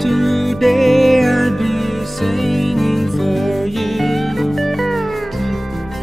today I'd be singing for you,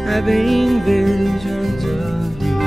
having visions of you,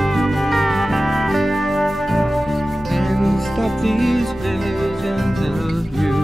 and stop these visions of you.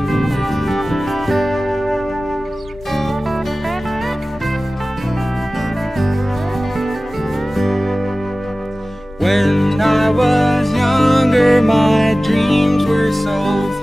When I was younger, my dreams were so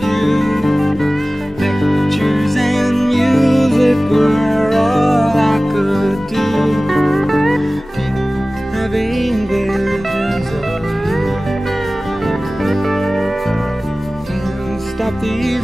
stop these.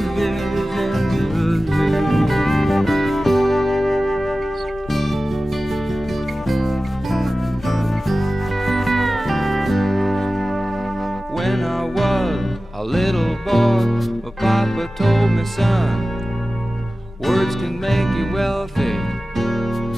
When I was a little boy, my papa told me, son, words can make you wealthy,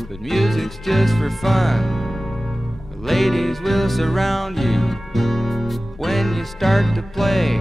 but music's just for fun. The ladies will surround you when you start to play,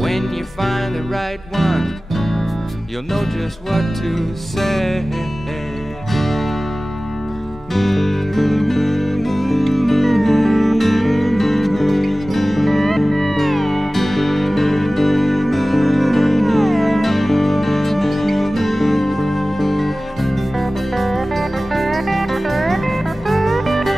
when you find the right one, you'll know just what to say.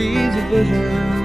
these visions